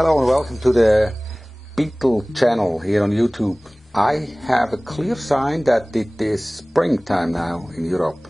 Hello and welcome to the Beetle channel here on YouTube. I have a clear sign that it is springtime now in Europe.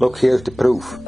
Look, here's the proof.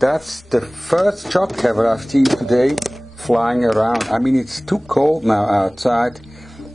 That's the first cockchafer I've seen today flying around. I mean, it's too cold now outside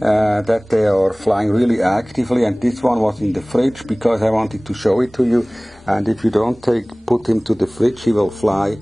uh, that they are flying really actively and this one was in the fridge because I wanted to show it to you and if you don't take put him to the fridge he will fly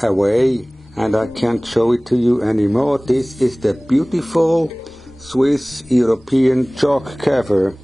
away and I can't show it to you anymore. This is the beautiful Swiss European cockchafer.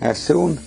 As soon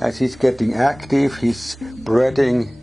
as he's getting active, he's spreading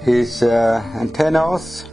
his uh, antennas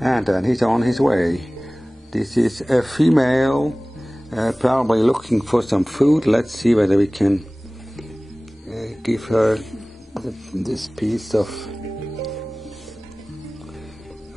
and then he's on his way. This is a female, uh, probably looking for some food. Let's see whether we can uh, give her this piece of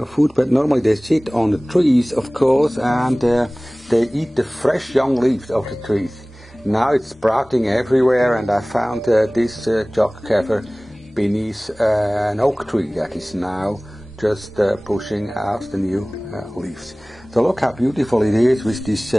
food, but normally they sit on the trees, of course, and uh, they eat the fresh young leaves of the trees. Now it's sprouting everywhere, and I found uh, this uh, cockchafer beneath uh, an oak tree that is now just uh, pushing out the new uh, leaves. So look how beautiful it is with these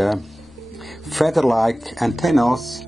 feather-like antennas.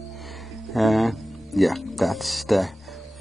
yeah, that's the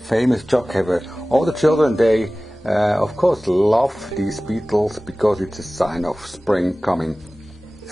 famous jock cockchafer. All the children, they uh, of course love these beetles because it's a sign of spring coming.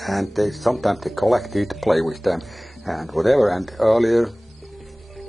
And they sometimes they collect it play with them and whatever. And earlier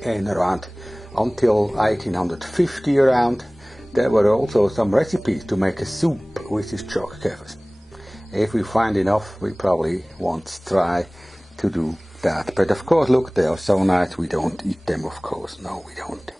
in around until 1850 around there were also some recipes to make a soup with these cockchafers if we find enough we probably won't try to do that. But of course look they are so nice we don't eat them of course. No we don't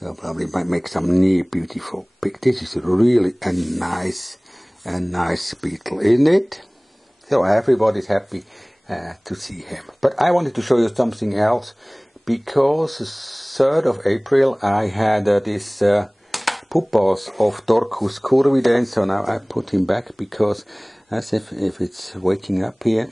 I'll probably might make some near beautiful pic. This is really a nice, a nice beetle, isn't it? So everybody's happy uh, to see him. But I wanted to show you something else because 3rd of April I had uh, this uh, pupas of Dorcus curvidens, so now I put him back because as if, if it's waking up here,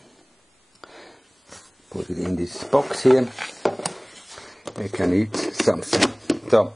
put it in this box here, they can eat something. So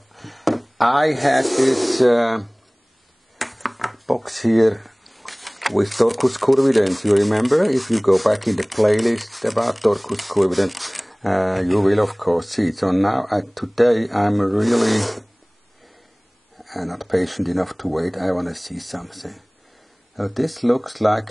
I had this uh, box here with Dorcus curvidens. You remember? If you go back in the playlist about Dorcus curvidens, uh, you will of course see it. So now, I, today, I'm really uh, not patient enough to wait. I want to see something. So this looks like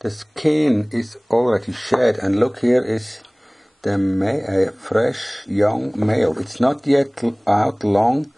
the skin is already shed, and look here is the a fresh young male. It's not yet out long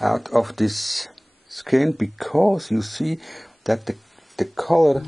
out of this skin because you see that the, the color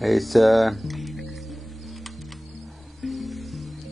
is uh,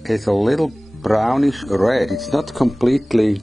is a little brownish red. It's not completely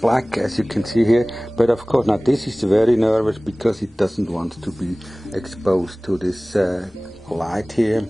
black as you can see here but of course now this is very nervous because it doesn't want to be exposed to this uh, light here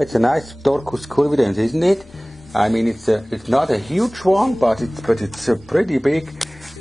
it's a nice Dorcus curvidens, isn't it? I mean, it's a, it's not a huge one, but it's but it's a pretty big,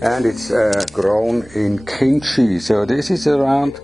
and it's uh, grown in kinshi. So this is around,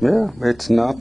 yeah, it's not,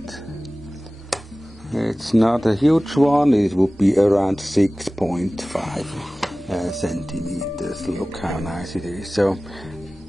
it's not a huge one. It would be around 6.5 uh, centimeters. Look how nice it is. So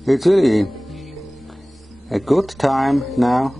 it's really a good time now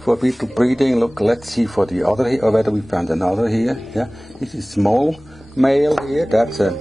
for beetle breeding. Look, let's see for the other here, or whether we found another here. Yeah, this is small male here. That's a.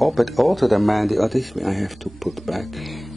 Oh, but also the man, the other I have to put back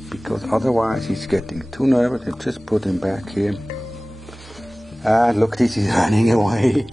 because otherwise he's getting too nervous. I just put him back here. And look, this is running away.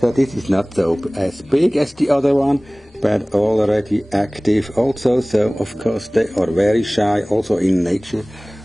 So this is not so as big as the other one, but already active also. So of course they are very shy also in nature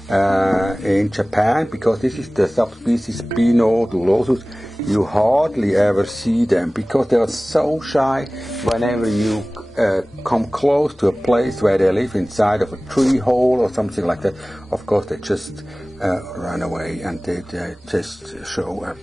uh, in Japan, because this is the subspecies binodulosus, you hardly ever see them because they are so shy whenever you uh, come close to a place where they live inside of a tree hole or something like that. Of course, they just uh, run away and they, they, just show up.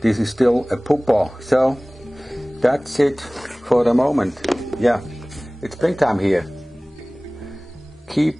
This is still a pupa, so that's it for the moment. Yeah, it's springtime here. Keep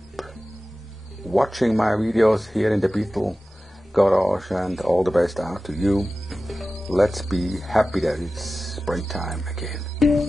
watching my videos here in the Beetle Garage and all the best out to you. Let's be happy that it's springtime again.